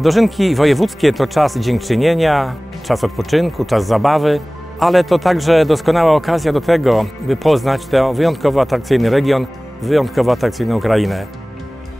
Dożynki wojewódzkie to czas dziękczynienia, czas odpoczynku, czas zabawy, ale to także doskonała okazja do tego, by poznać ten wyjątkowo atrakcyjny region, wyjątkowo atrakcyjną Ukrainę.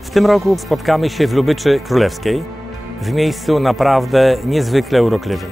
W tym roku spotkamy się w Lubyczy Królewskiej, w miejscu naprawdę niezwykle urokliwym.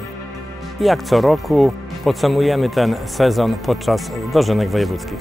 Jak co roku podsumujemy ten sezon podczas dożynek wojewódzkich.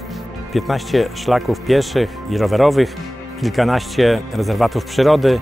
15 szlaków pieszych i rowerowych, kilkanaście rezerwatów przyrody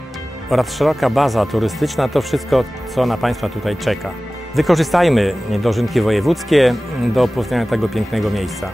oraz szeroka baza turystyczna to wszystko, co na Państwa tutaj czeka. Wykorzystajmy dożynki wojewódzkie do poznania tego pięknego miejsca.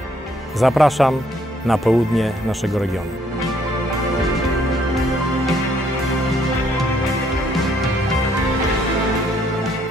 Zapraszam na południe naszego regionu.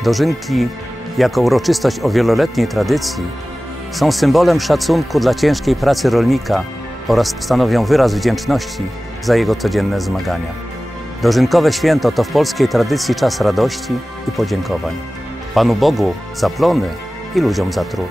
Dożynki, jako uroczystość o wieloletniej tradycji, są symbolem szacunku dla ciężkiej pracy rolnika oraz stanowią wyraz wdzięczności za jego codzienne zmagania. Dożynkowe święto to w polskiej tradycji czas radości i podziękowań. Panu Bogu za plony i ludziom za trud.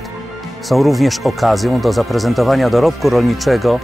Są również okazją do zaprezentowania dorobku rolniczego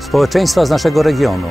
społeczeństwa z naszego regionu,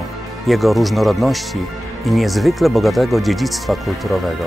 jego różnorodności i niezwykle bogatego dziedzictwa kulturowego.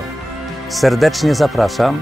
Serdecznie zapraszam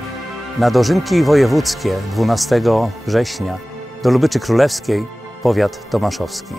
na dożynki wojewódzkie 12 września do Lubyczy Królewskiej, powiat tomaszowski.